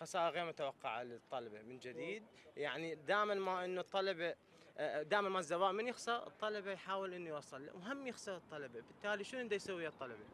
خسارة غير متوقعة للطلبة من جديد. يعني دائما ما إنه الطلبة آه، دائما ما الزبائن من يخسر الطلبة يحاول إنه يوصل. وهم يخسر الطلبة. بالتالي شنو بده يسوي الطلبة؟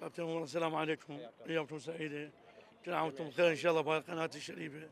كابتن عمر السلام عليكم. أيامكم سعيدة. كل عام وأنتم بخير إن شاء الله بهاي القناة الشريفة.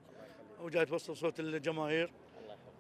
وجاي توصل صوت الجماهير.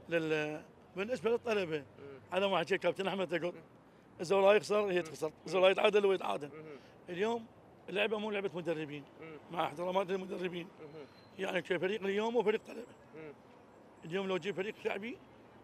لل بالنسبة للطلبة. على ما حكيت كابتن أحمد تقول إذا والله يخسر هي تخسر. إذا والله يتعادل هو يتعادل. اليوم اللعبة مو لعبة مدربين. مع احترامات للمدربين يعني كفريق اليوم وفريق طلبه اليوم لو جيب فريق شعبي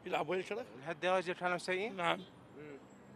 يلعب ويا الشرف لهالدرجة كانوا سيئين؟ نعم.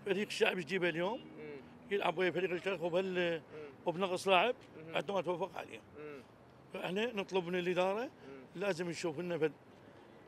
فريق الشعبي تجيبه اليوم يلعب ويا فريق الشرف وبهال وبنقص لاعب حتى ما توفق عليه. فإحنا نطلب من الإدارة لازم نشوف لنا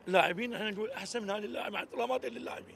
لاعبين. إحنا نقول أحسن من هذه اللاعب مع احترامات للاعبين.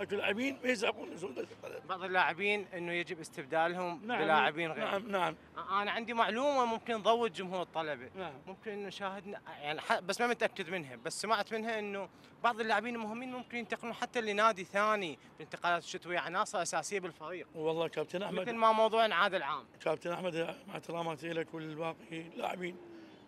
اكو لاعبين ما القدم بعض اللاعبين إنه يجب استبدالهم نعم بلاعبين غير. نعم نعم. أنا عندي معلومة ممكن تضوج جمهور الطلبة. نعم. ممكن إنه شاهدنا يعني بس ما متأكد منها. بس سمعت منها إنه بعض اللاعبين المهمين ممكن ينتقلون حتى لنادي ثاني بالانتقالات الشتوية عناصر أساسية بالفريق. والله كابتن احمد مثل ما موضوع انعاد العام. كابتن أحمد مع احتراماتي لك والباقي لاعبين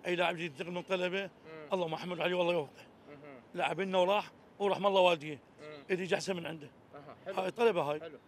أي لاعب ينتقل من طلبة اللهم احمد عليه والله يوفقه. لاعب لنا وراح ورحم الله والديه. اللي يجي احسن من عنده. هاي طلبة هاي. حلو.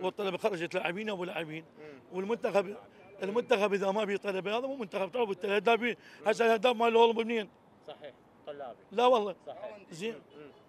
والطلبة خرجت لاعبين أبو لاعبين. والمنتخب المنتخب إذا ما بي طلبة هذا مو منتخب تعرفوا الهدافين هسه الهداف مال الهول منين؟ صحيح طلابي. لا والله. صحيح. زين.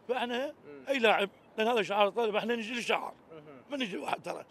فإحنا أي لاعب لأن هذا شعار الطلبه إحنا نجي للشعار ما نجي لواحد ترى.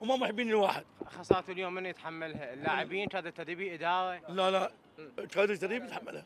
وما محبين لواحد خسارة اليوم من يتحملها؟ اللاعبين كذا تدريبي اداره لا لا. كادر التدريب يتحملها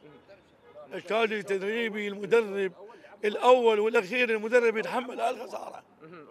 الكادر التدريبي المدرب. الأول والأخير المدرب يتحمل الخساره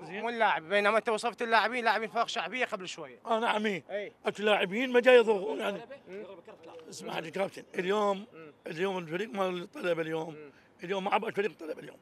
زين. مو اللاعب بينما انت وصفت اللاعبين لاعبين فرق شعبية قبل شوية. أنا عمي اي اكو لاعبين ما جاي يضغطون يعني. اسمح لي كابتن اليوم اليوم الفريق مال الطلبه اليوم. اليوم ما عبأ فريق الطلبه اليوم.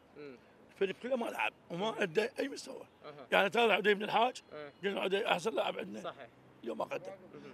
الفريق كله ما لعب وما أدى أي مستوى. يعني ترى عدي بن الحاج قلنا عدي أحسن لاعب عندنا. صحيح. اليوم ما قدم.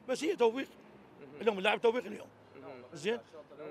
بس هي توفيق. اليوم اللاعب توفيق اليوم. زين.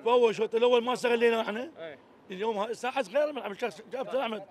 فهو الشوط الأول ما استغلينا إحنا. اي اليوم ها- ساحه صغيرة من ملعب الكاس كابتن أحمد.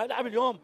ألعب اليوم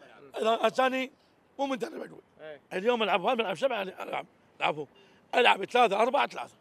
الثاني مو مدرب أقول اي اليوم ألعب هذا العب سبعه ألعب العبوا ألعب ثلاثة أربعة ثلاثة.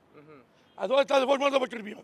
هذول ثلاثة فوق ما أفكر بيهم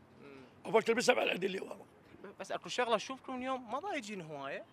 أفكر بالسبعه اللي عندي اللي ورا بس أكو شغلة أشوفكم اليوم ما ضايجين هواية؟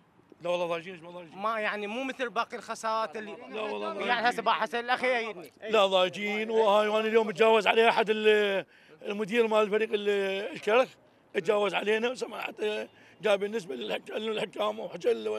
لا والله ضايجين ما ضايجين ما يعني مو مثل باقي الخسارات اللي لا والله يعني هسه حسن الأخ يجيني. لا ضايجين وهاي وأنا اليوم تجاوز علي أحد ال- المدير مال الفريق ال- الكرخ تجاوز علينا وسمع حتى جاء بالنسبة للحك- للحكام وحكى له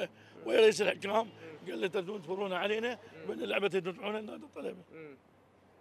ويا رئيس الحكام قال له تردون تفرون علينا باللعبه تدفعون النادي الطلبه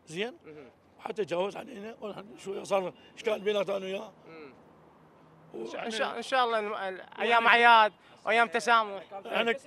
زين؟ حتى تجاوز علينا شوية صار؟ إشكال بيناتنا أنا وياه. إن شاء إن شاء الله أيام اعياد وايام تسامح. إحنا ك-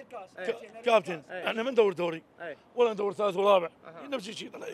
كابتن إحنا ما ندور دوري. أي. ولا ندور ثالث ورابع نفس الشيء طلع.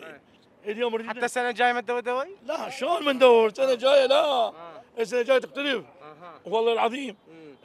اليوم حتى السنة الجاية ما تدور دوري؟ لا شلون ما ندور السنة الجاية لا. السنة الجاية تختلف أها. والله العظيم.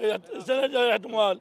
السنة الجاية احتمال.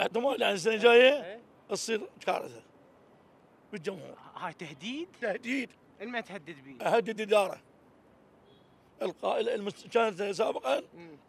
احتمال يعني السنة الجاية إيه. تصير كارثة بالجمهور. هاي تهديد؟ تهديد. ما تهدد بيه؟ أهدد إدارة. القائل المس... كانت سابقا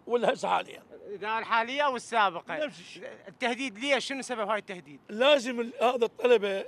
ولا هسه حاليا؟ الإدارة الحالية والسابقه نفس الشيء. التهديد ليش؟ شنو سبب هاي التهديد؟ لازم ال- هذا الطلبة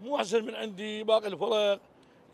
مو أحسن من عندي باقي الفرق.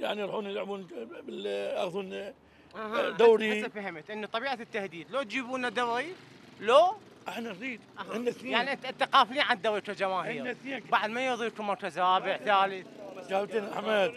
يعني يروحون يلعبون بال يأخذون أها، دوري. هسه فهمت إنه طبيعة التهديد لو تجيبوا لنا دوري لو؟ إحنا نريد. عندنا اثنين. يعني انت قافلين على الدوري عندنا كجماهير اثنين. بعد ما يرضيكم مركز رابع ثالث. كابتن احمد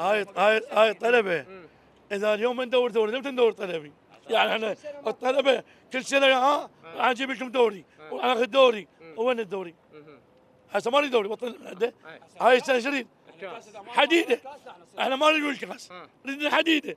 هاي هاي هاي الطلبه إذا اليوم ما ندور دوري لم ندور طلبي يعني إحنا الطلبة كل سنة ها راح نجيب لكم دوري. وناخذ دوري. وين الدوري؟ هسه ما نريد دوري بطل هاي السنة شو نريد؟ حديده إحنا ما نريد الكاس نريد حديده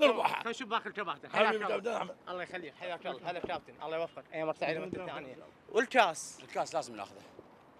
نربحها خلينا نشوف باقي حبيبي الله. كابتن احمد الله يخليك حياك الله هلا كابتن الله يوفقك ايامك سعيده وانت الثانية والكاس الكاس لازم ناخذه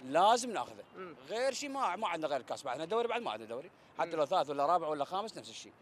لازم ناخذه غير شيء ما ما عندنا غير الكاس بعدنا دوري بعد ما عندنا دوري حتى لو ثالث ولا رابع ولا خامس نفس الشيء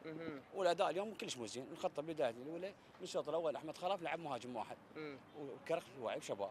والاداء اليوم كلش مو زين الخطه بدايه الاولى من الشوط الأول احمد خلاف لعب مهاجم واحد وكرخ وعيب شباب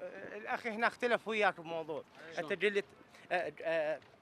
أه، الاخ هنا اختلف وياك بموضوع انت قلت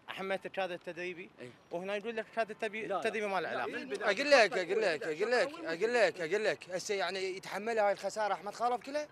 حميت هذا التدريبي؟ إي. وهنا يقول لك هذا التبي- التدريبي ما له علاقه أقول لك أقول لك أقول لك أقول لك أقول لك هسه يعني يتحملها هاي الخسارة أحمد خالف كلها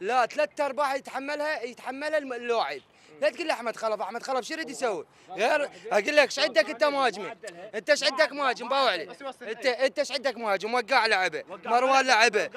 لا ثلاث أرباع يتحملها يتحملها اللاعب. لا تقول لي أحمد خلف أحمد خلف شو يريد يسوي؟ غير أقول لك إيش عندك أنت مهاجمين؟ أنت إيش عندك مهاجم؟ باوع علي انت أنت إيش عندك مهاجم؟ وقاع لعبه مروان لعبه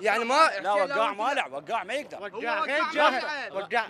يعني ما لا وقاع ما لعب وقاع ما يقدر. وقاع غير جاهز. وقاع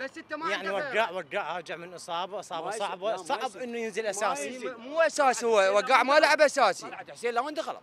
يعني وقاع وقاع راجع من اصابه إصابة ما صعبة. ما صعب. إنه ينزل ما أساسي. مو أساس هو. وقاع ما لعب اساسي حسين لاوندي غلط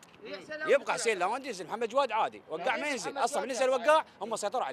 يبقى حسين لاوندي ينزل. محمد جواد عادي. وقاع ما ينزل. أصلا نزل وقاع هم سيطروا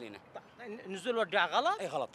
علينا. نزول وقاع غلط؟ اي غلط.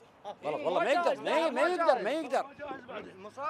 غلط والله ما يقدر ما ما يقدر ما يقدر.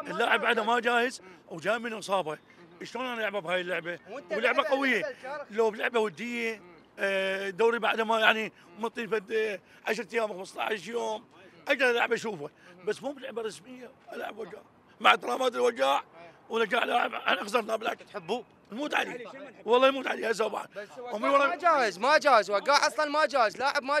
اللاعب بعده ما جاهز وجاي من إصابة. شلون أنا العبه بهاي اللعبة؟ ولعبه قوية. لو بلعبة ودية آه، دوري بعد ما يعني مطي فد 10 أيام 15 يوم أقدر ألعب أشوفه. بس مو بلعبة رسمية ألعب وجاع مع احترامات الوجاع ورجع لاعب إحنا خسرنا بلاك. تحبوه يموت علي. والله يموت علي هسه بعد ومن ما ورا جاهز ما جاهز وقاع أصلا ما جاهز لاعب ما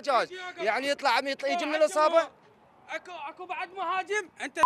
جاهز يعني يطلع يطلع يجي من الإصابة؟ اكو أكو بعد مهاجم أنت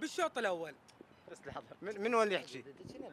بالشوط الأول. بس لحظة من من هو اللي يحكي؟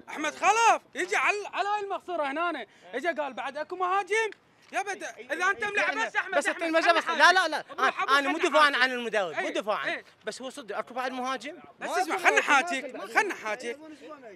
أحمد خلف يجي على على هاي المقصورة هنا؟ اجى قال بعد أكو مهاجم. يا بد إذا أنت ملعب بس احمد بس اعطيني بس خلي لا لا لا. حبو أنا مو دفاعا. عن المدرب مو إيه، دفاعا إيه. بس هو صدق اكو بعد مهاجم. بس اسمع خلنا حاجيك خلنا حاجيك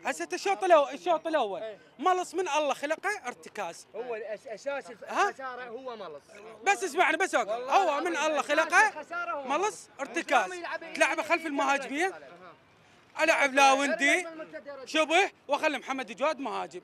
هسه الشوط الأول الشوط الأول. ملص من الله خلقه ارتكاز. هو أساس؟ الخسارة هو ملص. بس اسمعني بس. هو من الله خلقه ملص ارتكاز. تلعبه خلف المهاجميه ألعب لاوندي شبه واخلي محمد جواد مهاجم.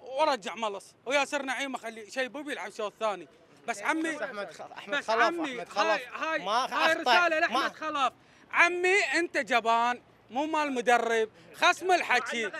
ورجع ملص. وياسر نعيم أخلي شيبوبي يلعب الشوط الثاني بس عمي أحمد خ- أحمد بس خلف عمي أحمد هاي خلف. هاي ما هاي رسالة ما لاحمد خلف. عمي أنت جبان مو مال مدرب. خصم الحكي.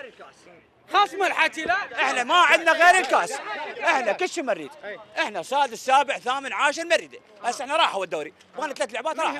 خصم الحكي لا. إحنا ما عندنا غير الكاس. إحنا كل شيء مريد إحنا سادس سابع ثامن عاشر مريد هسه إحنا راحوا الدوري. وأنا ثلاث لعبات راحوا.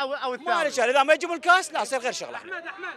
أو أو ما الثاني نشال إذا ما يجيبوا الكاس لا يصير غير شغلة. أحمد أحمد.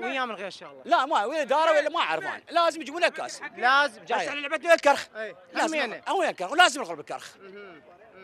وياه من غير شغلة. لا ما ولا اداره ولا ما أعرف أنا. لازم يجيبون لنا الكاس لازم. جاي. على لعبتنا الكرخ أي. لازم. هو الكرخ ولازم نغلب الكرخ.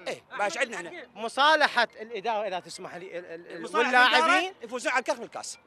إيه باش عندنا إحنا مصالحة الإدارة إذا تسمح لي واللاعبين يفوزون على الكرخ بالكاس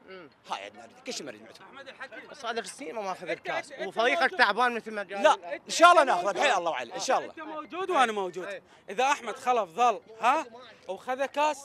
هاي عندنا. كل شيء نريد نعطيهم. أحمد الحكي صار سنين ما ماخذ الكاس وفريقك. تعبان مثل ما قال لا إن شاء الله ناخذ بحي الله وعلي إن شاء الله إنت موجود وأنا موجود إذا أحمد خلف ظل ها وخذ كاس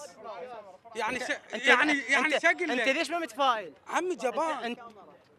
يعني. يعني يعني انت, شكل إنت ليش ما متفائل؟ عمي جبان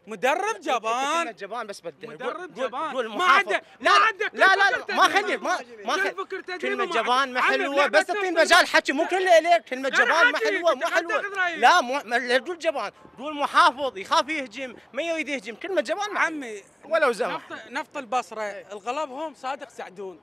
مدرب كلمة جبان. جبان بس بده مدرب جبان. قول ما محافظ. عنده لا ما عنده لا لا, لا ما. خلي ما ما خلي كلمة جبان. ما حلوة بس تعطيني تنفذ. مجال حكي. مو كله إليك كلمة جبان ما حلوة مو حلوة. لا مو تقول جبان. قول محافظ يخاف يهجم ما يريد يهجم. كلمة جبان. عمي ولو زمن. نفط نفط البصرة. الغلب هم صادق سعدون.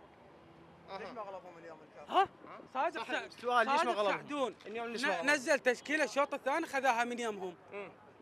ها؟ صادق ليش ما صادق غلبهم؟ سعدون. اليوم ليش ما ن- نزل تشكيلة الشوط الثاني خذاها من يمهم.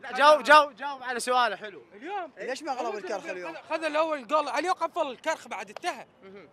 لا جاوب جاوب جاوب على سؤاله حلو. اليوم ليش ما غلب الكرخ اليوم؟ خذ- الأول جول عليه قفل الكرخ بعد انتهى.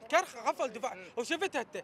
الكرخ قفل دفاع. وشفته انت؟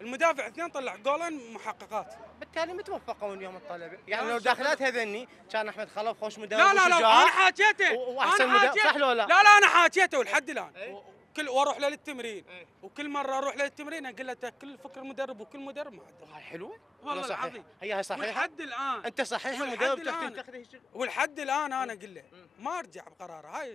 المدافع اثنين طلع جولين محققات. بالتالي متوفقون اليوم الطلبة يعني لو داخلات هذني كان أحمد خلف خوش مدرب لا لا لا. أنا حاكيته و- وأحسن أنا مدرب، حاكيته. صح لو لا؟ لا لا أنا حاكيته ولحد الآن. إيه. كل وأروح له للتمرين إيه. وكل مرة أروح له للتمرين أقول له "أنت كل فكر مدرب وكل مدرب ما عنده هاي حلوة؟ والله. العظيم. هي هاي صحيحة؟ ولحد الآن. أنت صحيح المدرب تاخذ ولحد الآن أنا أقول له ما أرجع بقراره هاي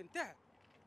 انتهى.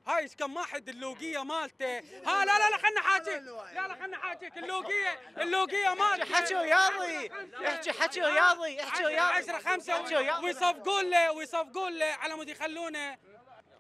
هاي إيش كان ماحد اللوقية مالته. ها لا لا لا خلنا حاجيك لا لا خلنا حاجيك اللوقيه اللوقية مالته. حكي رياضي احكي حكي رياضي احكي رياضي 10 5 حكي رياضي. ويصفقون له ويصفقون له على مود يخلونه.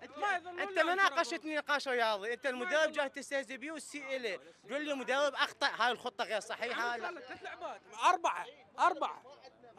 أنت ما. ناقشتني نقاش رياضي أنت المدرب جاي تستهزئ بيه وتسيء له تقول لي مدرب أخطأ. هاي الخطة غير صحيحة. لا. لا ثلاث لعبات. أربعة. أربعة.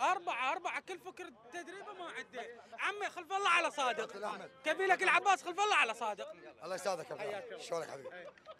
أربعة. أربعة. كل فكر تدريبه ما عنده. عمي خلف الله على صادق. كبيلك العباس خلف الله على صادق. الله يسعدك يا. شلونك حبيبي؟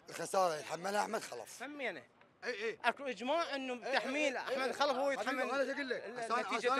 الخسارة يتحملها أحمد خلف سمينا إي إي. أكو إجماع إنه تحميل أحمد خلف هو يتحمل أنا إيش أقول لك؟ نتيجة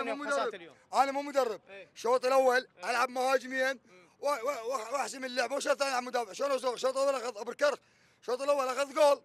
اليوم. أنا مو مدرب. الشوط الأول ألعب مهاجمين. واحسم اللعبه والشوط الثاني العب مدافع. شلون أسوي؟ الشوط الأول اخذ ابو الكرخ الشوط الأول أخذ جول.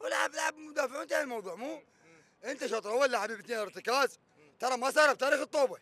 ولعب لعب مدافع. وانتهى الموضوع. مو؟ انت الشوط الأول يا حبيبي اثنين ارتكاز. ترى ما صار بتاريخ الطوبة.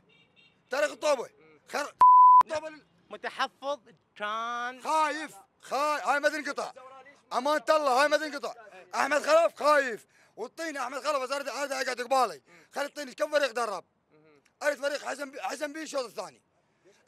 تاريخ الطوبة. خر الطوبة متحفظ كان خايف. خايف هاي ما تنقطع امانه الله هاي ما تنقطع أحمد خلف خايف. والطين أحمد خلف. صار هذا قاعد قبالي خلي الطين كم فريق درب أريد فريق حزم بي حزم بيه الشوط الثاني.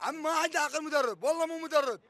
عم ما عنده عقل مدرب والله مو مدرب.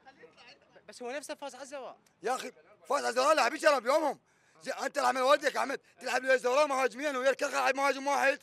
بس هو نفسه فاز على الزواج يا أخي فاز على الزوال لاعبين شرب يومهم. زي أنت العمل والدك أحمد تلعب ويا الزوراء مهاجمين ويا الكرخ لاعب مهاجم واحد.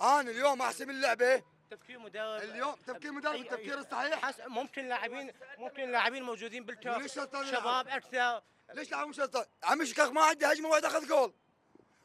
أنا اليوم احسم اللعبة. تفكير مدرب. اليوم تفكير مدرب التفكير الصحيح. ممكن لاعبين ممكن لاعبين موجودين بالتوب. شباب أكثر. ليش لاعب مشلطن؟ عمي الكرخ ما عنده هجمه واحد أخذ جول.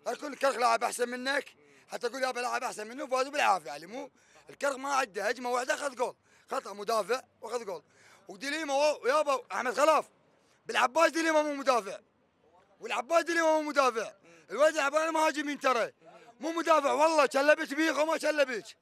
أقول الكرخ لاعب أحسن منك. حتى أقول يابا لاعب أحسن منه فازوا بالعافية يعني مو الكرخ ما عنده هجمه واحدة أخذ جول. خطأ مدافع واخذ جول. وديليما ويابا أحمد خلاف. بالعباس ديليما مو مدافع. والعباس ديليما مو مدافع. الولد العباني مهاجمين ترى. مو مدافع والله شلبت بيك وما شلبت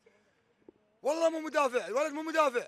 والله مو مدافع الولد مو مدافع.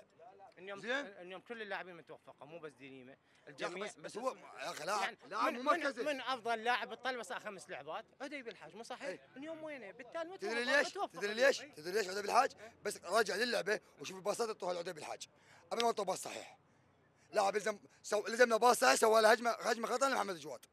اليوم زين. اليوم كل اللاعبين متوفقة مو بس دينيمة الجميع بس, بس هو يا أخي لاعب يعني لاعب من, مو من, مركزي من أفضل لاعب بالطلبه صار خمس لعبات هدي بالحاج مو صحيح؟ اليوم وينه؟ بالتالي ما تدري ليش؟ متوفق. تدري ليش؟ تدري ليش عدي بالحاج؟ بس راجع للعبة وشوف الباصات اللي تطوها لعدي بالحاج قبل ما باص صحيح لاعب لزم سو لزمنا باص صحيح سوى له هجمه هجمة خطأ لمحمد جواد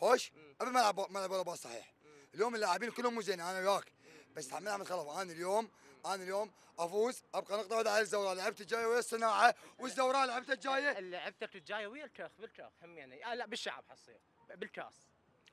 خوش قبل ما يلعب ما ولا باص صحيح اليوم اللاعبين كلهم مو زين أنا وياك بس تحمل أحمد خلف أنا اليوم أنا اليوم أفوز أبقى نقطة واحدة على الزوراء لعبت الجاية ويا الصناعة. والزوراء لعبت الجاية؟ لعبتك الجاية ويا الكرخ بالكرخ هم يعني. آه لا بالشعب حصير بالكاس.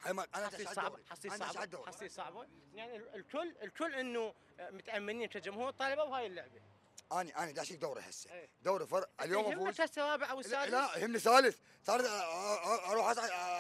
أنا تسعد صعبه تسعد صعبه. حصيل صعبه يعني ال- الكل الكل إنه متأمنين كجمهور طالبة بهاي اللعبة. اني أنا داشيك دوري هسه. إيه. دوري فرق. اليوم يهمك أفوز. السابع أو لا, السادس؟ لا يهمني ثالث. ثالث أروح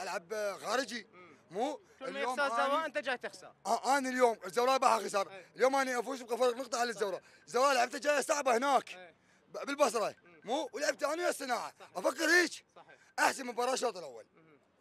ألعب خارجي. مو؟ كل ما اليوم زوا أنت جاي تخسر. آه، أنا اليوم الزوراء بها خسر إيه. اليوم أنا أفوز ابقى فرق نقطة على الزوراء. الزوراء لعبته جاية صعبة هناك. إيه. ب- بالبصرة. مو؟ ولعبت أنا ويا الصناعة. أفكر هيك. صحيح. أحسن مباراه الشوط الأول.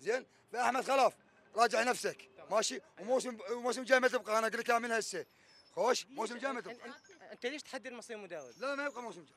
زين؟ فاحمد خلف. راجع نفسك. ماشي؟ وموسم موسم جاي ما تبقى. أنا قلت لك من هسه. خوش؟ موسم جاي ما تبقى. أنت ليش تحدد مصير مدرب؟ لا ما يبقى موسم جاي.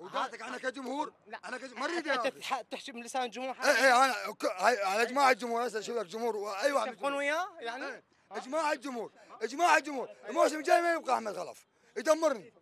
وداتك أنا كجمهور؟ لا. أنا كجمهور ما يا أنت أخي. تح- تحكي من لسان الجمهور؟ اي اي أنا هاي على إجماع الجمهور هسه شوف لك جمهور واي واحد من يتفقون الجمهور. وياه؟ يعني؟ إيه، إجماع الجمهور إجماع الجمهور. الموسم الجاي ما يبقى أحمد خلف يدمرني.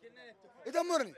يدمرني.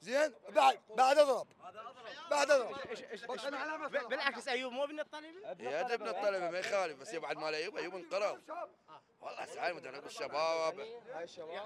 زين؟ بعد بعد أضرب. بعد أضرب. بالعكس أيوب مو ابن الطالب يا ابن الطلبة ما يخالف بس بعد مال أيوب. أيوب انقرض. والله سعيد مثلا أقول الشباب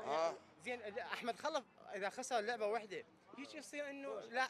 ها؟ زين أحمد خلف إذا خسر لعبة واحدة هيك يصير إنه لا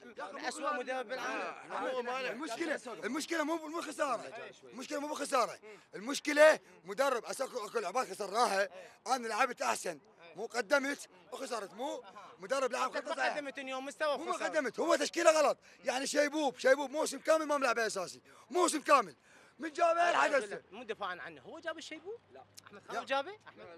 اسوء مدرب بالعالم. هو مالك المشكلة المشكلة مو مو خساره المشكلة مو بخساره المشكلة مدرب اساكو اكو لعبات خسرناها. أنا لعبت أحسن. مو قدمت وخسرت. مو مدرب لعب انت خطة صحيحة. قدمت اليوم مستوى مو ما. قدمت. هو تشكيلة غلط. يعني شيبوب شيبوب موسم كامل ما ملعب أساسي. موسم كامل. من جابه الحد هسه مو دفاعا عنه. هو جاب الشيبوب؟ لا. أحمد خلف جابه؟ أحمد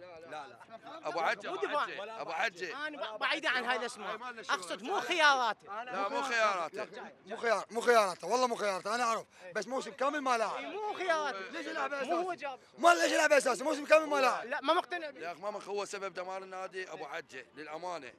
أبو حجه مو أبو دفاع. أبو حجه أنا بعيده عن هاي الاسماء أقصد مو خياراته. لا مو خياراته. مو خيار مو خياراته. والله مو خياراته. أنا أعرف. بس موسم كامل ما لاعب. مو خياراته. ليش يلعب مو هو اساسي؟ جاب. ما ليش يلعب اساسي موسم كامل ما لاعب. لا ما مقتنع يا أخي ماما هو سبب دمار النادي أبو حجة للأمانة.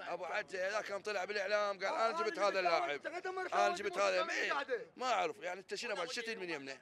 أبو حجة إذا كان طلع بالإعلام قال أنا جبت هذا اللاعب. أنا جبت هذا. ما- ما أعرف يعني انت شنو بعد شتيد من يمنا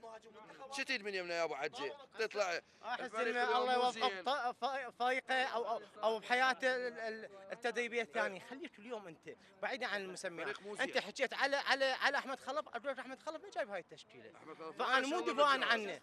شتيد من يمنا يا أبو حجه تطلع أحس ان الله مو يوفقه زين. بط- ف- فريقه أو أو بحياته ال- ال- التدريبية الثانية. خليك اليوم أنت بعيدا عن المسميات. أنت حكيت على على على أحمد خلف أقول لك أحمد خلف ما جايب هاي التشكيلة. فأنا مو دفاعا. عنه.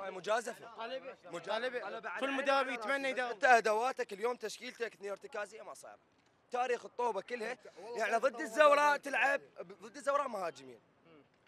هاي مجازفة. طالب كل مدرب يتمنى يدرب أنت أدواتك اليوم تشكيلتك اثنين ارتكازية ما صعب تاريخ الطوبة كلها. يعني ضد الزوراء تلعب ضد الزوراء مهاجمين.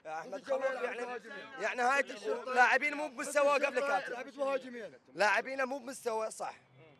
أحمد يعني يعني هاي لاعبين مو بمستوى قبل مهاجمين. لاعبين مو بمستوى صح.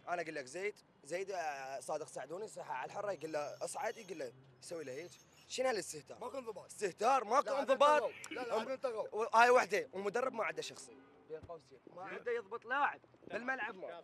أنا أقول لك زيد زيد آه، صادق سعدوني صح على الحرة يقول له أصعد يقول له يسوي له هيك. شنو هالاستهتار؟ ماكو انضباط. استهتار ماكو انضباط. لا لاعبين طغوا هاي وحدة والمدرب ما عنده شخصيه بين قوسين. ما عنده يضبط لاعب. بالملعب ما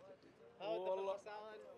والله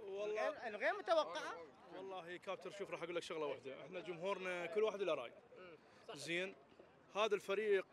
والله. غير متوقعة؟ والله كابتن شوف راح أقول لك شغلة واحدة. إحنا جمهورنا كل واحد له رأي. زين. هذا الفريق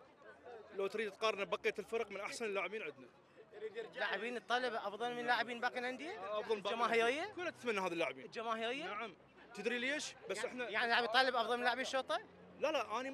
لو تريد تقارنه ببقية الفرق من أحسن اللاعبين عندنا. لاعبين الطلبة أفضل من لاعبين باقي الأندية؟ أفضل من باقي الجماهيرية؟ كلنا تتمنى هذا اللاعبين. الجماهيرية؟ نعم. تدري ليش؟ بس إحنا يعني لاعب الطالب أفضل من لاعبي الشرطة؟ لا لا أنا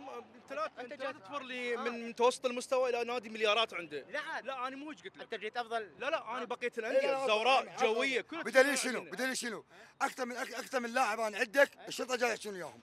لا أنت انت جاي- تتفر لي من متوسط المستوى إلى نادي مليارات عنده. لا. لا أنا مو قلت لك. انت جيت أفضل. لا لا أنا بقية لا، لا، الانديه زوراء أفضل. جوية. كلها بدليل شنو؟ بدليل شنو؟ أكثر من أكثر من لاعب أنا عندك الشرطة جاي يحكون وياهم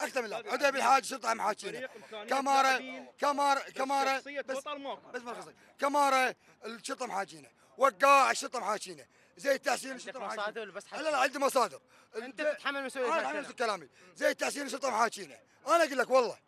أكثر من لاعب عدى بالحاج محاكينه فريق إمكانيات كمارة كمارة بس كمارة بس بس ما خصك كمارة الشرطة محاكينه وقاع الشرطة محاكينه زي التحسين عندك الشرطة مصادر بس لا لا عندي مصادر. أنت تتحمل مسؤولية أنا. نفس كلامي. زي التحسين الشرطة محاكينه أنا أقول لك والله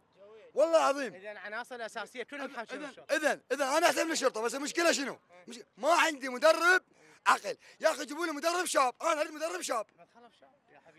والله العظيم. اذا العناصر الاساسيه كلهم حاشين اذا اذا أنا احسن من الشرطه بس المشكلة شنو؟ مش ما عندي مدرب عقل. يا أخي جيبوا لي مدرب شاب. أنا اريد مدرب شاب.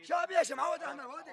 شاب. يا شيخ معود أحمد وادي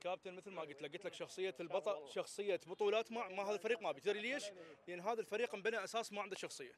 كابتن. مثل ما قلت لك قلت لك شخصية البطل شخصية بطولات ما, ما هذا الفريق ما بيدري ليش؟ لأن هذا الفريق انبنى أساس ما عنده شخصية.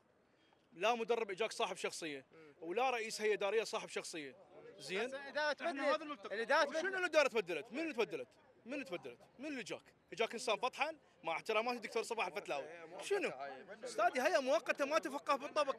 لا مدرب إجاك صاحب شخصية ولا رئيس هيئة إدارية صاحب شخصية. زين؟ الاداره تبدلت. الاداره شنو الإدارة تبدلت؟ من اللي تبدلت؟ من اللي تبدلت؟ من اللي جاك؟ جاك إنسان فطحن مع احترامات الدكتور صباح الفتلاوي شنو؟ استاذي هيئه مؤقتة ما تفقه بالطبق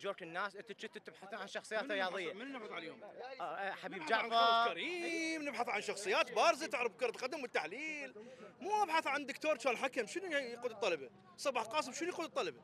جوك الناس انت كنت تبحثون عن شخصيات رياضية من نبحث عليهم؟ آه، آه، حبيب جعفر كريم نبحث عن شخصيات بارزة تعرف كره القدم والتحليل مو أبحث عن دكتور كان حكم شنو يقود الطلبة؟ صباح قاسم شنو يقود الطلبة؟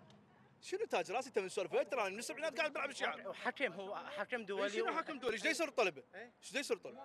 شنو تاج؟ راسي انت من سولفيت ترى؟ من السبعينات قاعد بلعب الشعر وحكم هو حكم دولي شنو حكم دولي؟ إيش يصير الطلبه؟ إيه؟ إيش يصير الطلبه؟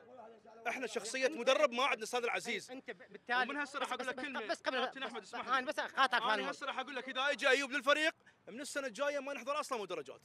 إحنا شخصية مدرب ما عندنا أستاذ العزيز. أنت بالتالي ومن هسه راح أقول لك كلمة. بس قبل أحمد بس- اسمح أنا لي بس أقاطعك أنا. هسه راح أقول لك إذا اجى أيوب للفريق من السنة الجاية ما نحضر أصلا مدرجات.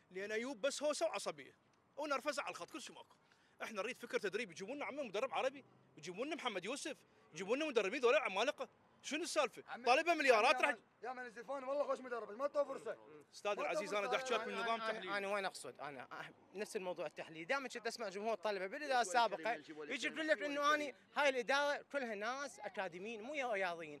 لأن أيوب بس هوسه وعصبيه ونرفزه على الخط كل شيء ماكو. إحنا نريد فكر تدريب. يجيبون لنا عمي مدرب عربي يجيبون لنا محمد يوسف يجيبون لنا مدربين ذولا عمالقة. شنو السالفة؟ طالبه مليارات راح يا من الزفان والله خوش مدرب ما تعطوه فرصه أستاذ العزيز أنا احكي لك من نظام أنا- تحليل. أنا وين أقصد؟ أنا أح- نفس الموضوع التحليلي دائما كنت أسمع جمهور الطلبه بالإدارة السابقة يجي يقول لك إنه أنا هاي الإدارة كلها ناس أكاديميين مو رياضيين.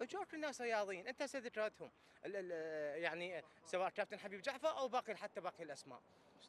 اجوك الناس رياضيين. أنت هسه ذكرتهم يعني سواء كابتن حبيب جعفر أو باقي حتى باقي الأسماء.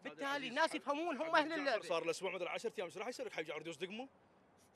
بالتالي الناس يفهمون هم أهل اللعبة. صار الأسبوع مدري 10 أيام إيش راح يصير؟ لك حيجي عرض دقمه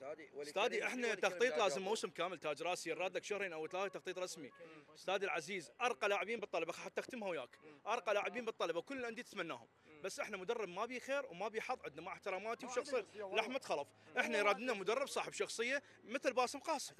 استاذي استاذي إحنا تخطيط لازم. موسم كامل تاج راسي يراد لك شهرين أو ثلاثة تخطيط رسمي. استاذي العزيز أرقى لاعبين بالطلبة حتى أختمها وياك. أرقى لاعبين بالطلبة وكل الأندية تتمناهم. بس إحنا مدرب ما بيه خير وما بيه حظ عندنا مع احتراماتي وشخصية لاحمد خلف. إحنا يراد لنا مدرب صاحب شخصية مثل باسم قاسم.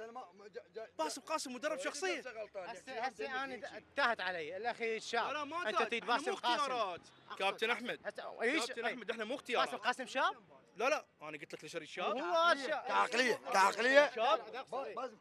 باسم قاسم مدرب شخصية. هسه هسه أنا تاهت علي. الاخي الشاب لا ما أنت باسم قاسم. كابتن أحمد. كابتن أحمد إحنا مو باسم اختيارات قاسم شاب؟ لا لا أنا قلت لك لشريك شاب. هو شاب كعقلية كعقلية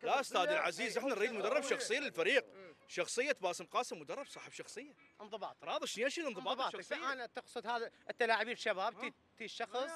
لا أستاذ العزيز إحنا نريد مدرب شخصية للفريق. شخصية باسم قاسم مدرب صاحب شخصية. انضباط. راضي شنو شنو انضباط الشخصية؟ أنا تقصد هذا انت لاعبين شباب تي- الشخص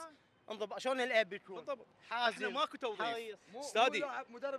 انضباط. شلون الأب يكون؟ بالضبط حازم إحنا ماكو توظيف. أستاذي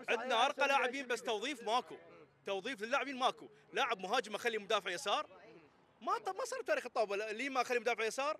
عندنا أرقى لاعبين بس توظيف ماكو. توظيف للاعبين ماكو. لاعب مهاجم أخلي مدافع يسار. ما ما صار تاريخ الطاولة. لا، لي ما أخلي مدافع يسار.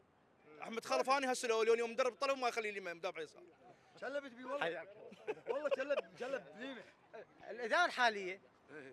أحمد خلفاني هسه لو لو يوم مدرب طلب ما اخلي لي مدافع يسار شلبت بي والله؟ والله شلب شلب الإدارة الحالية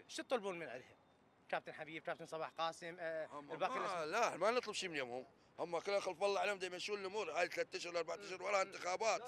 شو تطلبون من عندها؟ كابتن حبيب كابتن صباح قاسم آه الباقي ما. لا ما نطلب شيء من يمهم هم كلها خلف الله عليهم دا يمشون الأمور. هاي ثلاث أشهر أربع أشهر ولا انتخابات.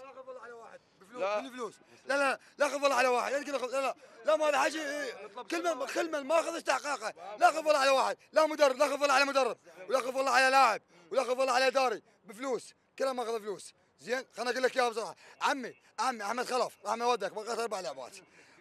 بفلوس لا. من فلوس. لا لا لا خذ على واحد. لا لا لا لا ما هذا حاجة إيه، كلمه كلمه ما اخذ استحقاقه لا خذ على واحد لا مدرب لا خذ على مدرب ولا خذ على لاعب ولا خذ على إداري بفلوس. كلها ما أخذ فلوس. زين خليني أقول لك إياها بصراحة. عمي عمي أحمد خلف رحمة ودك بقيت أربع لعبات.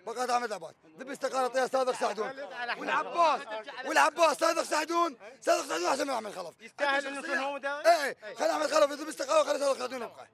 بقيت احمد لعبات ذبي استقاله طيب صادق سعدون. والعباس والعباس صادق سعدون. صادق سعدون أحسن من احمد خلف. يستاهل إنه يكون هو مدرب؟ اي اي خلي احمد خلف. ذبي استقاله خلي صادق سعدون يبقى.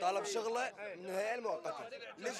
طالب شغلة من الهيئه المؤقتة. لج...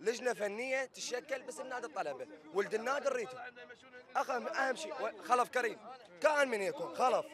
لجنة فنية تشكل باسم نادي الطلبة. ولد النادي نريته اهم أهم شيء خلف كريم. كان من يكون خلف.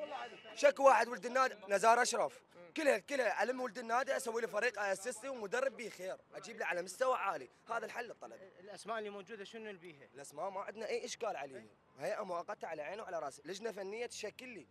شك واحد ولد النادي نزار أشرف. كلها كلها علم ولد النادي أسوي له فريق اسسي ومدرب بيه خير. أجيب له على مستوى عالي. هذا الحل للطلبه الأسماء اللي موجودة شنو اللي بيها؟ الأسماء ما عندنا أي إشكال عليها هيئه مؤقتة على عيني وعلى راسي لجنة فنية تشكل لي.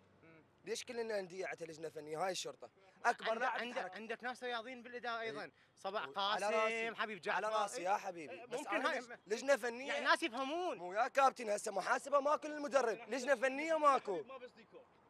ليش كلنا انديه عندها لجنه فنيه هاي الشرطة. أكبر عندك لاعب عندك. عندك ناس رياضيين بالإدارة أيضا. صباح على راسي. قاسم حبيب جعفر. على راسي يا حبيبي. بس ممكن هاي- لج- لجنة فنية. يعني ناس يفهمون. مو يا كابتن هسه محاسبة ماكو للمدرب. لجنة فنية ماكو.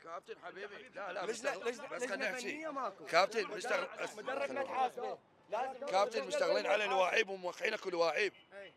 كابتن حبيبي لا لا لجنه لجنه بس خلينا لجنة نحكي فنية ماكو. كابتن مشتغل مدرب ما تحاسبه لازم كابتن مشتغلين على الواعيب وموقعين اكو لواعيب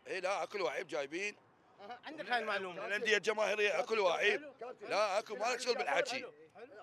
اي لا اكو لواعيب جايبين. أها، عندك هاي المعلومة. الأندية الجماهيرية اكو لواعيب لا اكو ما لك شغل بالحكي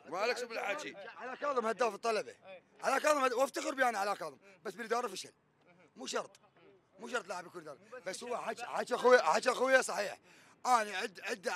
ما لك شغل بالحكي على كاظم هداف الطلبة. على كاظم هد- وافتخر بيه أنا على كاظم بس بالاداره فشل مو شرط. مو شرط لاعب يكون اداره بس هو حكى حكى أخوي حكى أخوي صحيح. أنا عد عد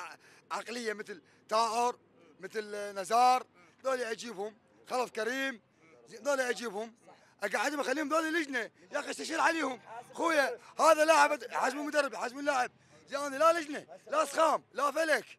عقلية مثل طائر مثل نزار ذول اجيبهم خلف كريم. زين، ذول اجيبهم اقعدهم أخليهم ذول لجنة. يا أخي استشير عليهم. أخويا هذا لاعب حجم مدرب حجم اللاعب زين لا لجنة لا سخام لا فلك.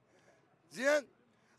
زين؟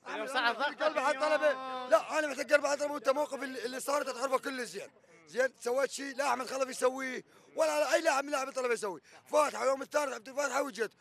محتاج قلب على الطلبه لا أنا محتاج قلب على الطلبه وانت موقف اللي صار انت تعرفه كل زين. زين سويت شيء لا أحمد خلف يسويه ولا لا أي لاعب من لاعب الطلبه يسوي. فاتحة يوم الثالث لعبت الفاتحة وجت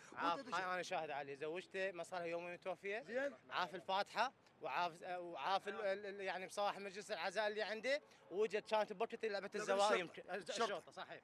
أنا شاهد عليه. زوجته ما صار لها يومين متوفية. زين. عاف الفاتحة. وعاف وعاف ال- ال- ال- يعني بصراحة مجلس العزاء اللي عنده وجت كانت ببركه لعبه الزوايم الشرطه صحيح.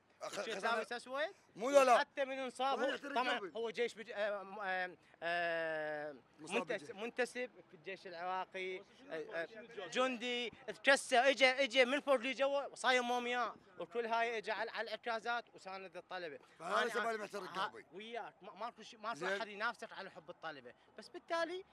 لابس اسود مو لا لا. حتى من انصاب هو طبعا. هو جيش بج... آه، آه، آه، مصاب منتس- بجيش. منتسب في الجيش العراقي آه، جندي تكسى اجى اجى من فوق لي جوا صاير مومياء وكل هاي اجى على على العكازات وساند الطلبة. فهذا اللي محترق وياك. ما- ماكو شيء ما. صار أحد ينافسك على حب الطلبة. بس بالتالي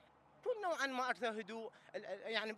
كل نوعا ما أكثر هدوء يعني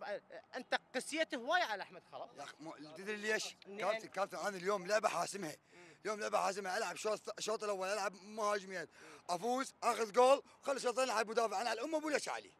أنت قسيت هواي على أحمد خلف يا أخي تدري ليش؟ كابتن كابتن أنا اليوم لعبه حاسمها اليوم لعبه حاسمها ألعب شوط الشوط الأول ألعب مهاجمين. أفوز أخذ جول خلي الشوط الثاني العب مدافع. أنا على الأمة ابو ليش علي؟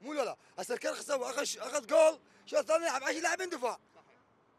مو لا لا. هسه الكرخ سوى اخذ أخذ جول الشوط الثاني العب 10 لاعبين دفاع.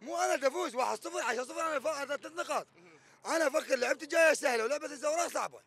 مو أنا تفوز 1 0 10 0 أنا فا- هذا ثلاث نقاط أنا أفكر لعبتي جاية سهلة ولعبة الزوراء صعبة.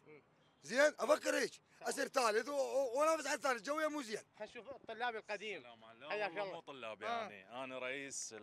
زين أفكر هيك. اصير ثالث وانافس على الثالث. جويه مو زين. حنشوف الطلاب القديم. السلام عليكم. حياك الله. مو طلاب آه. يعني. أنا رئيس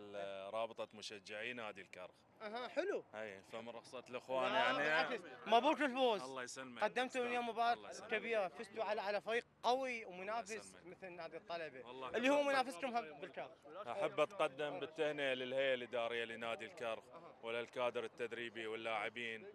رابطة مشجعي نادي الكرخ. أها حلو. اي فمن رخصة الاخوان لا، يعني. مبروك الفوز الله يسلمك. قدمتوا اليوم يسلمك. كبيرة. فزتوا على على فريق قوي ومنافس. مثل نادي الطلبة. والله اللي هو منافسكم هم بالكاف أحب أتقدم بالتهنئة للهيئة الإدارية لنادي الكرخ وللكادر التدريبي واللاعبين.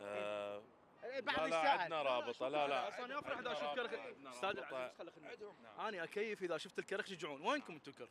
آه بعد لا لا الساعة. عندنا رابطة لا لا. أنا أفرح إذا أشوف كرخ أستاذ أخدمك. أنا اكيف إذا شفت الكرخ يشجعون وينكم أنتم الكرخ؟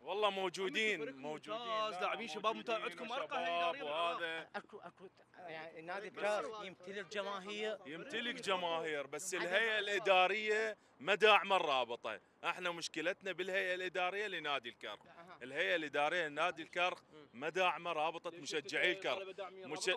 والله موجودين موجودين. لاعبين شباب ممتاز، عندكم إدارية وهذا. أكو أكو يعني نادي الكاف يمتلك جماهير. يمتلك جماهير بس الهيئة الإدارية ما داعمه الرابطة. إحنا مشكلتنا بالهيئة الإدارية لنادي الكرخ الهيئه الاداريه لنادي الكرخ ما داعمه رابطة مشجعي الكرخ. مش-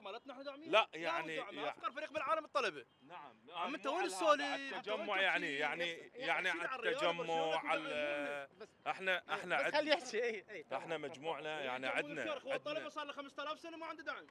لا، يعني- يعني- افقر فريق بالعالم الطلبة. نعم. عم أنت وين أنت التجمع يعني؟ يعني يعني على التجمع على إحنا إحنا عندنا يحكي اي اي إحنا مجموعنا يعني عندنا هو الطلبه صار له 5000 سنة ما عنده دعم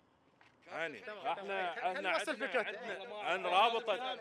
يعني إحنا. إحنا عندنا عن رابطة.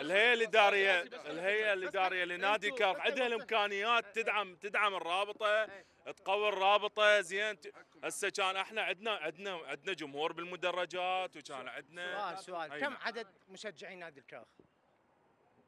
الهيئه الاداريه الهيئه الاداريه لنادي كاف عندها الإمكانيات تدعم تدعم الرابطة. تقوي الرابطة زين. هسه كان إحنا عندنا عندنا عندنا جمهور بالمدرجات وكان عندنا سؤال سؤال. كم نعم. عدد مشجعين نادي الكاف؟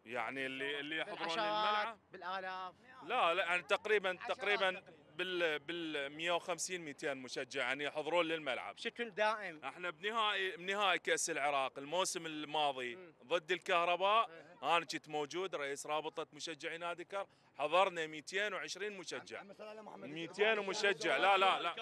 يعني اللي اللي يحضرون الملعب؟ بالآلاف. لا لا يعني تقريبا تقريبا بال بال 150 200 مشجع يعني يحضرون للملعب. بشكل دائم. إحنا بنهائي بنهائي كأس العراق الموسم الماضي ضد الكهرباء. أنا كنت موجود رئيس رابطة مشجعي نادي الكهرباء حضرنا 220 مشجع. 200 مشجع. لا لا لا.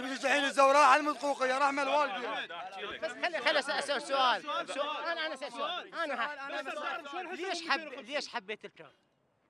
مشجعين الزوراء على المدقوقيه رحمة الوالدين دا أحكي لك. بس خلي خلي اسال سؤال. سؤال أنا أنا أسأل سؤال. أنا ليش حب ليش حبيت الكاف؟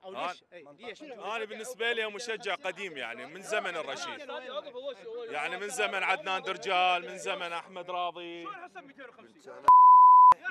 أو آه. ليش ليش أنا بالنسبة لي مشجع قديم يعني من زمن الرشيد. يعني من زمن عدنان درجال من زمن أحمد راضي.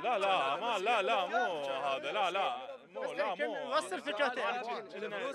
لا لا ما لا لا مو هذا لا لا. مو لا مو. وصل فكرته كنا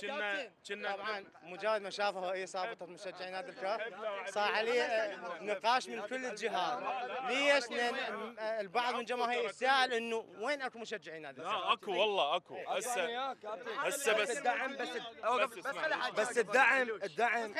كنا كنا طبعا مجرد ما شافه رئيس رابطه مشجعي نادي الكاف صار عليه آه، نقاش من كل الجهات. ليش؟ لأن آه، البعض من جماهير يسال إنه وين أكو مشجعي نادي الكاف؟ لا أكو والله أكو. هسه هسه بس الدعم بس بس الدعم الدعم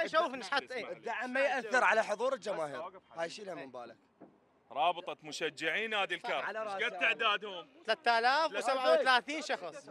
الدعم ما يأثر على حضور الجماهير. هاي شيلها من بالك. رابطة مشجعي نادي الكرم على راسي قد. تعدادهم؟ 3037 شخص.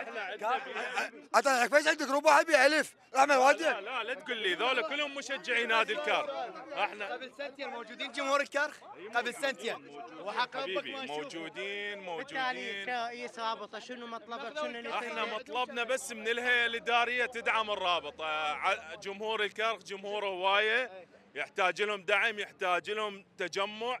اعطاني فيش عندك جروب واحد بألف رحمه لا لا لا تقول لي ذولا كلهم مشجعي نادي الكرم إحنا قبل سنتين موجودين جمهور الكرخ قبل سنتين. وحق ربك ما. موجودين موجودين. كرئيس رابطة شنو مطلبك؟ شنو أحنا؟ مطلبنا بس من الهيئة الإدارية تدعم الرابطة. جمهور الكرخ جمهور هواية. يحتاج لهم دعم يحتاج لهم تجمع.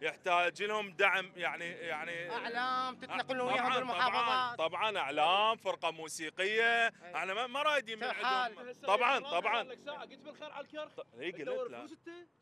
يحتاج لهم دعم يعني يعني أعلام تتنقلون وياهم طبعا طبعا بالمحافظات. طبعا أعلام فرقة موسيقية. إحنا ما- ما رايدين من. عندهم طبعا طبعا. قلت بالخير على الكرخ. هي قلت لا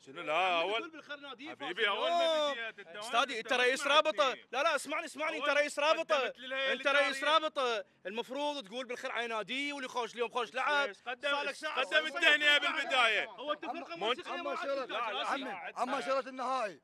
شنو لا أول؟ بالخير نادي حبيبي أول ما بديت أستاذي أنت رئيس؟ رابطة. لا لا اسمعني اسمعني. أنت رئيس رابطة. أنت رئيس. رابطة. المفروض تقول بالخير على نادي واللي خوش اليوم خوش لعب. قدم قدم. التهنئه بالبداية. هو انت فرقه موسيقية اما ما شرط عاد- أما شرط النهائي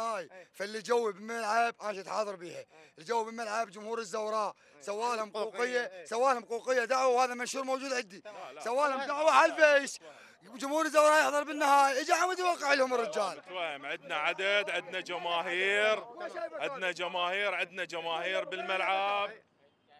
شرط النهائي فاللي جوي بالملعب أنا شفت حاضر بيها. الجو بالملعب جمهور الزوراء سوالهم حقوقية، حقوقية إيه. سوالهم حقوقية دعوة وهذا منشور موجود عندي. سوالهم دعوة على الفيس. جمهور الزوراء يحضر بالنهائي. اجى عمود يوقع لهم الرجال. متوهم عندنا عدد عندنا جماهير. عندنا جماهير عندنا جماهير بالملعب.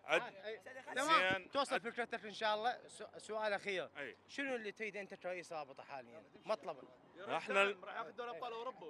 عد تمام. توصل فكرتك إن شاء الله. سؤال أخير. شنو اللي تريد أنت كرئيس رابطه حاليا؟ مطلبك إحنا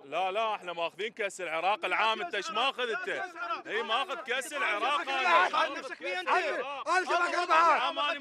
لا لا إحنا ماخذين كأس العراق العام انت إيش ماخذ انت؟ إي ماخذ كأس العراق أنا. نفسك فيه انت أنا شبك اربعه أنا. الرشيد.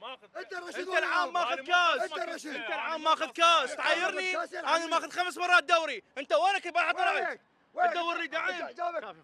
ماخذ أنت الرشيد. أنت العام أنا؟ ماخذ كأس أنت الرشيد. انت العام ماخذ كأس تعايرني. أنا ماخذ خمس مرات دوري. أنت وينك بعد طلعت؟ تدور لي جابك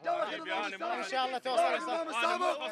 جابك النظام ان شاء الله توصل النظام السابق.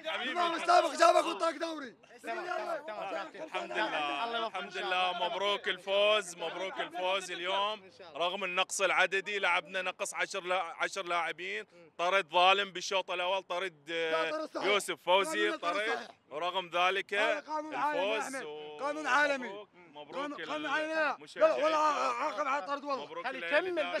النظام السابق جابك وطاق دوري. الحمد الله لله الحمد لله. الله. مبروك الفوز مبروك الفوز اليوم. رغم النقص العددي لعبنا نقص 10 10 لاعبين. طرد ظالم بالشوط الأول طرد آه،. يوسف فوزي طرد. ورغم ذلك الفوز قانون عالمي. مبروك- عالمي لا ولا. عاقب على طرد والله مبروك خلي يكمل بس.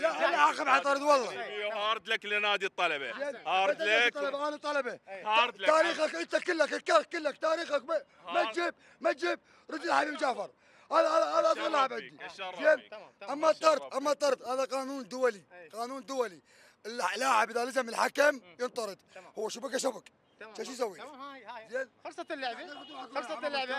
لا عاقب على طرد والله هارد لك لنادي الطلبة. هارد لك. أنا طلبة. هارد لك. تاريخك أنت كلك الكرك كلك تاريخك ما-. تجيب ما تجيب. رجل حبيب جعفر. هذا هذا هذا لاعب عندي زين. أما الطرد. أما الطرد هذا قانون دولي. قانون دولي. اللاعب إذا لزم الحكم ينطرد. هو شبكه شبك. تمام. شو يسوي؟ تمام هاي هاي. زين. خلصت اللعبة؟ خلصت اللعبة.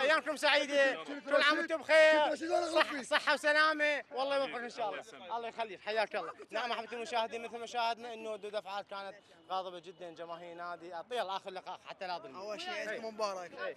أيامكم سعيدة. كل عام وأنتم بخير. صح؟ صحة وسلامة. والله يوفقك إن شاء الله. الله يخليك. حياك الله. نعم احبه المشاهدين مثل ما شاهدنا إنه ردود افعال كانت غاضبة جدا جماهير نادي. أعطيها اخر لقاء حتى لا ظلم أول شيء عيدكم مبارك.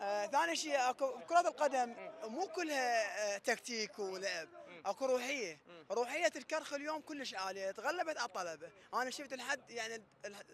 آه ثاني شيء اكو كرة القدم مو كلها آه تكتيك ولعب. أكو روحية. روحية الكرخ اليوم كلش عالية تغلبت على الطلبة. أنا شفت الحد يعني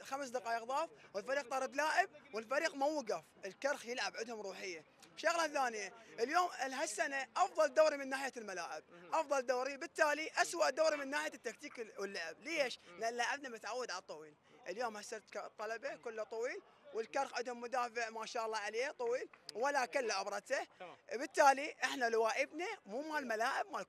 خمس دقائق ضاف والفريق طرد لاعب والفريق ما وقف. الكرخ يلعب عندهم روحية. شغلة ثانية اليوم هالسنة أفضل دوري من ناحية الملاعب. أفضل دوري. بالتالي اسوء دوري من ناحية التكتيك واللعب. ليش؟ لأن لاعبنا متعود على الطويل. اليوم هسه الطلبة كله طويل والكرخ عندهم مدافع ما شاء الله عليه طويل ولا كله عبرته. بالتالي إحنا لوائبنا مو مال ملاعب مال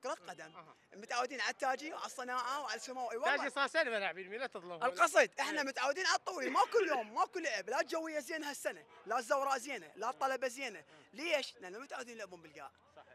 كرة قدم. متعودين على التاجي وعلى الصناعة وعلى السماء تاجي صار سلبه لاعبين لا تظلم القصد إحنا متعودين على الطويل. ماكو اليوم ماكو لعب لا الجوية زينة هالسنة لا الزوراء زينة لا الطلبة زينة. ليش؟ لأنه متعودين يلعبون بالقاع.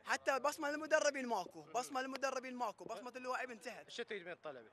حتى بصمة للمدربين ماكو. بصمة للمدربين ماكو. بصمة اللاعب انتهت شو تريد من الطلبة؟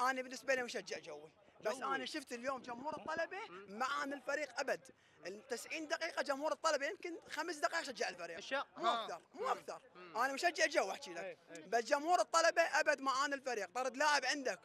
أنا بالنسبة لي مشجع جوي. بس. أنا شفت اليوم جمهور الطلبة معان الفريق أبد. ال 90 دقيقة جمهور الطلبة يمكن خمس دقائق شجع الفريق. مو. أكثر مو أكثر. أنا مشجع جو أحكي لك. إيه، إيه. بس جمهور الطلبة أبد معان الفريق. طرد لاعب عندك.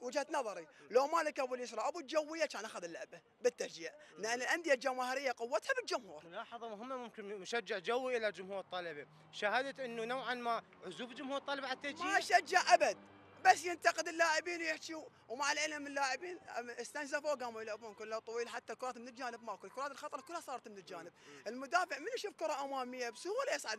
وجهة نظري. لو مالك أبو اليسرى أبو الجوية كان أخذ اللعبة بالتشجيع. لأن الأندية الجماهيرية قوتها بالجمهور. ملاحظة مهمة ممكن مشجع جوي إلى جمهور الطلبة، شاهدت أنه نوعا ما عزوف جمهور الطلبة على ما التسجيل شجع أبد. بس ينتقد اللاعبين ويحكي ومع العلم اللاعبين. استنزفوا قاموا يلعبون كلها طويل حتى كرات من الجانب ماكو. الكرات الخطر كلها صارت من الجانب. المدافع من يشوف كرة أمامية بسهولة يصعد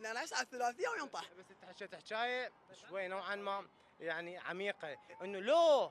لأن يصعد ثلاثيه وينطح. بس أنت حكيت حكاية شوي نوعا ما يعني عميقة، أنه لو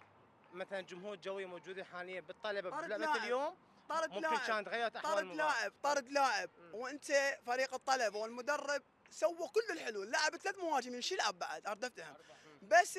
مثلا جمهور جوي موجودين حاليا بلعبة لاعب. اليوم طرد ممكن لاعب. كانت غيرت أحوال طرد لاعب طرد لاعب. وأنت فريق الطلبة والمدرب سووا كل الحلول لعب ثلاث مهاجمين شو يلعب بعد؟ اريد افتهم بس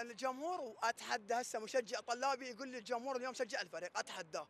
الجمهور وأتحدى هسه مشجع طلابي يقول لي الجمهور اليوم شجع الفريق اتحداه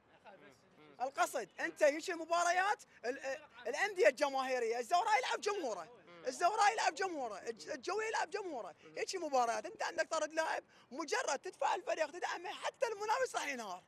القصد أنت يجي مباريات ال- الأندية الجماهيرية الزوراء يلعب جمهوره الزوراء يلعب جمهوره الج- الجوي يلعب جمهوره يجي مباريات أنت عندك طرد لاعب مجرد تدفع الفريق تدعمه حتى المنافس راح ينهار.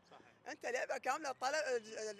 أنت لعبة كاملة طلب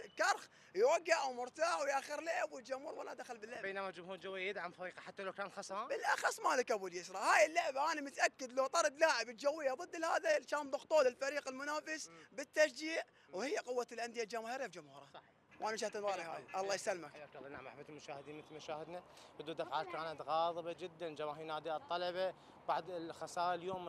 الكرخ يوقع ومرتاح وياخر لعب والجمهور ولا دخل باللعب بينما جمهور جوي يدعم فريقه حتى لو كان خسران. بالأخص مالك أبو اليسرى. هاي اللعبة أنا متأكد لو طرد لاعب الجوية ضد هذا كان ضغطوا للفريق المنافس بالتشجيع وهي قوة الأندية الجماهيريه بجمهورها صح. وأنا وجهه نظري هاي الله يسلمك. حياك الله نعم احبة المشاهدين مثل ما شاهدنا ردود افعال كانت غاضبة جدا. جماهير نادي الطلبة بعد الخسارة اليوم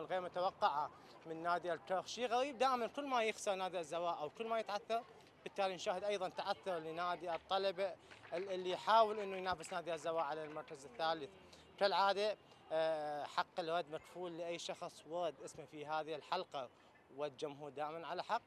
الغير متوقعة من نادي الكرخ شيء غريب دائما كل ما يخسر نادي الزواء أو كل ما يتعثر بالتالي نشاهد أيضا تعثر لنادي الطلبة ال- اللي يحاول إنه ينافس نادي الزواء على المركز الثالث. كالعادة آه، حق الرد مكفول لأي شخص. ورد اسمه في هذه الحلقة. والجمهور دائما على حق.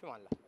في أمان الله.